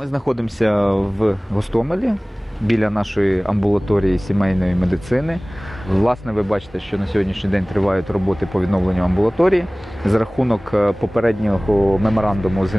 Ми знаходимося в Гостомелі біля нашої амбулаторії сімейної медицини. Власне, ви бачите, що на сьогоднішній день тривають роботи по відновленню амбулаторії за рахунок е, попереднього меморандуму з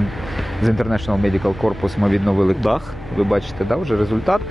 з International Medical Corpus ми відновили дах. Ви бачите, да, вже результат.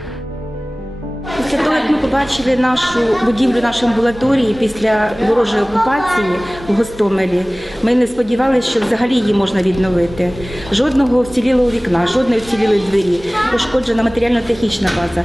Ми побачили нашу будівлю нашої амбулаторії після ворожої окупації в Гостомелі, ми не сподівалися, що взагалі її можна відновити. Жодного вцілілого вікна, жодної вцілілої двері, пошкоджена матеріально-технічна база,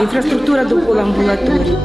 інфраструктура довкола амбулаторії.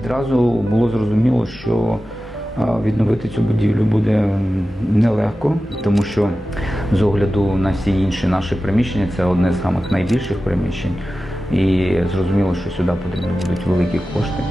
Відразу було зрозуміло, що відновити цю будівлю буде нелегко, тому що з огляду на всі інші наші приміщення це одне з самих найбільших приміщень. І зрозуміло, що сюди потрібні будуть великі кошти.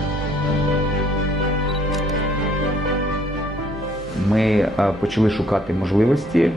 Ми почали шукати можливості,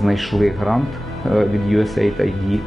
знайшли грант е, від USAID ID,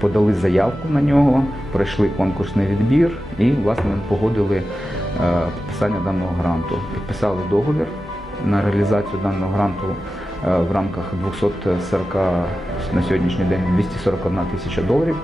подали заявку на нього, пройшли конкурсний відбір і, власне, погодили е, підписання даного гранту. Підписали договір на реалізацію даного гранту е, в рамках 240 на сьогоднішній день 241 тисяча доларів.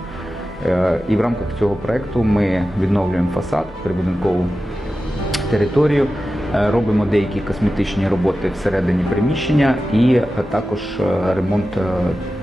Е, І в рамках цього проекту ми відновлюємо фасад, прибудинкову територію, е, робимо деякі косметичні роботи всередині приміщення і е, також ремонт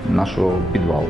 нашого підвалу.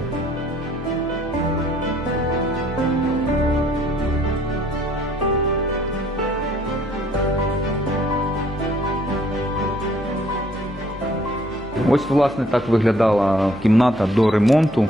Ось, власне, так виглядала кімната до ремонту.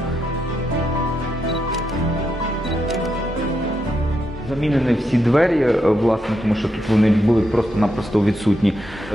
Замінені всі двері, е, власне, тому що тут вони були просто-напросто відсутні.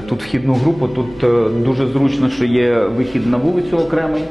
Тут вхідну групу, тут е, дуже зручно, що є вихід на вулицю окремий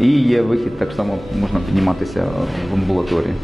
і є вихід так само можна підніматися в амбулаторії.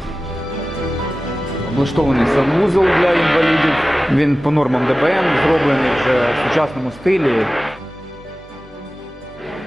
Облаштований санвузол для інвалідів. Він по нормам ДБН, зроблений вже в сучасному стилі.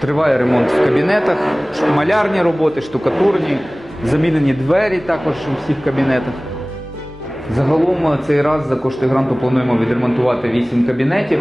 Триває ремонт в кабінетах, малярні роботи, штукатурні, замінені двері також у всіх кабінетах. Загалом е, цей раз за кошти гранту плануємо відремонтувати 8 кабінетів.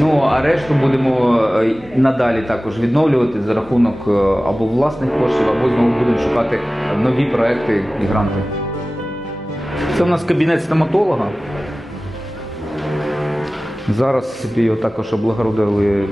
Ну а решту будемо е, надалі також відновлювати за рахунок е, або власних коштів, або знову будемо шукати нові проекти і гранти. Це у нас кабінет стоматолога. Зараз собі його також облагородили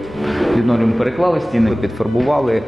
відновлюємо, переклали стіни, підфарбували.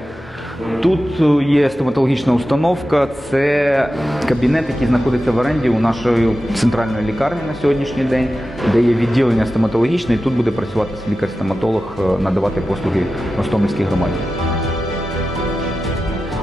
Тут е, є стоматологічна установка, це кабінет, який знаходиться в оренді у нашої центральної лікарні на сьогоднішній день, де є відділення стоматологічне, і тут буде працювати лікар-стоматолог, е, надавати послуги Гостомельській громаді.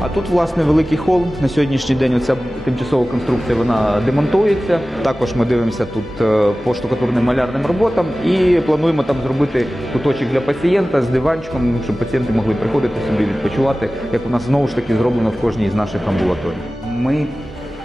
А тут, власне, великий хол. На сьогоднішній день оця тимчасова конструкція вона демонтується. Також ми дивимося тут е, по штукатурним малярним роботам і плануємо там зробити куточок для пацієнта з диванчиком, щоб пацієнти могли приходити собі відпочивати, як у нас знову ж таки зроблено в кожній з наших амбулаторій. Ми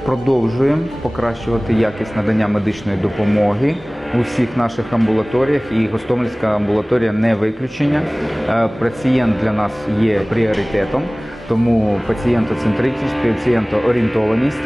продовжуємо покращувати якість надання медичної допомоги у всіх наших амбулаторіях, і Гостомельська амбулаторія не виключення. Е, Пацієнт для нас є пріоритетом, тому пацієнтоцентричність, пацієнтоорієнтованість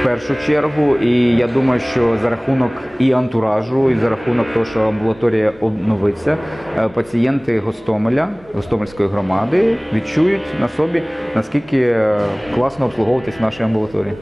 в першу чергу. І я думаю, що за рахунок і антуражу, і за рахунок того, що амбулаторія обновиться, е, пацієнти Гостомеля, Гостомельської громади відчують на собі, наскільки е, класно обслуговуватись в нашій амбулаторії.